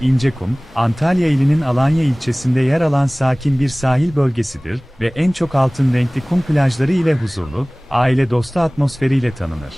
İncekum, Antalya ilinin Alanya ilçesinde yer alan sakin bir sahil bölgesidir ve en çok altın renkli kum plajları ile huzurlu, aile dostu atmosferiyle tanınır.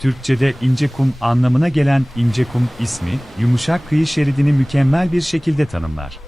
Türkçe'de incekum anlamına gelen incekum ismi, yumuşak kıyı şeridini mükemmel bir şekilde tanımlar.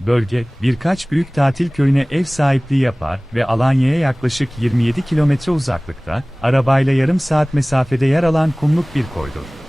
Bölge, birkaç büyük tatil köyüne ev sahipliği yapar ve Alanya'ya yaklaşık 27 kilometre uzaklıkta, arabayla yarım saat mesafede yer alan kumluk bir koydur.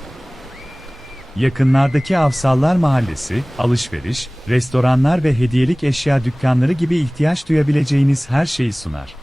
Yakınlardaki Avsallar Mahallesi, alışveriş, restoranlar ve hediyelik eşya dükkanları gibi ihtiyaç duyabileceğiniz her şeyi sunar.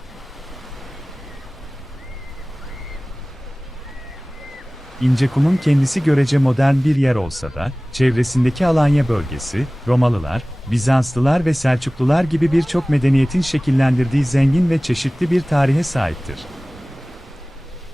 İncekum'un kendisi görece modern bir yer olsa da, çevresindeki Alanya bölgesi, Romalılar, Bizanslılar ve Selçuklular gibi birçok medeniyetin şekillendirdiği zengin ve çeşitli bir tarihe sahiptir.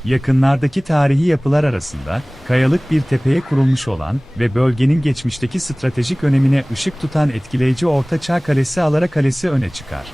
Yakınlardaki tarihi yapılar arasında, kayalık bir tepeye kurulmuş olan ve bölgenin geçmişteki stratejik önemine ışık tutan etkileyici Orta Çağ Kalesi Alara Kalesi öne çıkar.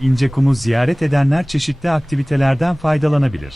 İncekum'u ziyaret edenler çeşitli aktivitelerden faydalanabilir.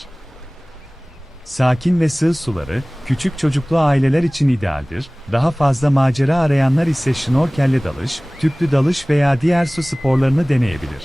Sakin ve sığ suları, küçük çocuklu aileler için idealdir, daha fazla macera arayanlar ise şnorkelle dalış, tüplü dalış veya diğer su sporlarını deneyebilir.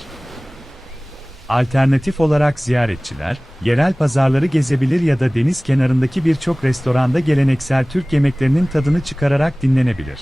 Alternatif olarak ziyaretçiler, yerel pazarları gezebilir ya da deniz kenarındaki birçok restoranda geleneksel Türk yemeklerinin tadını çıkararak dinlenebilir.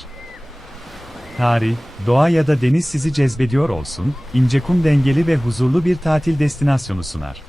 Tarih, doğa ya da deniz sizi cezbediyor olsun, İncekum dengeli ve huzurlu bir tatil destinasyonu sunar.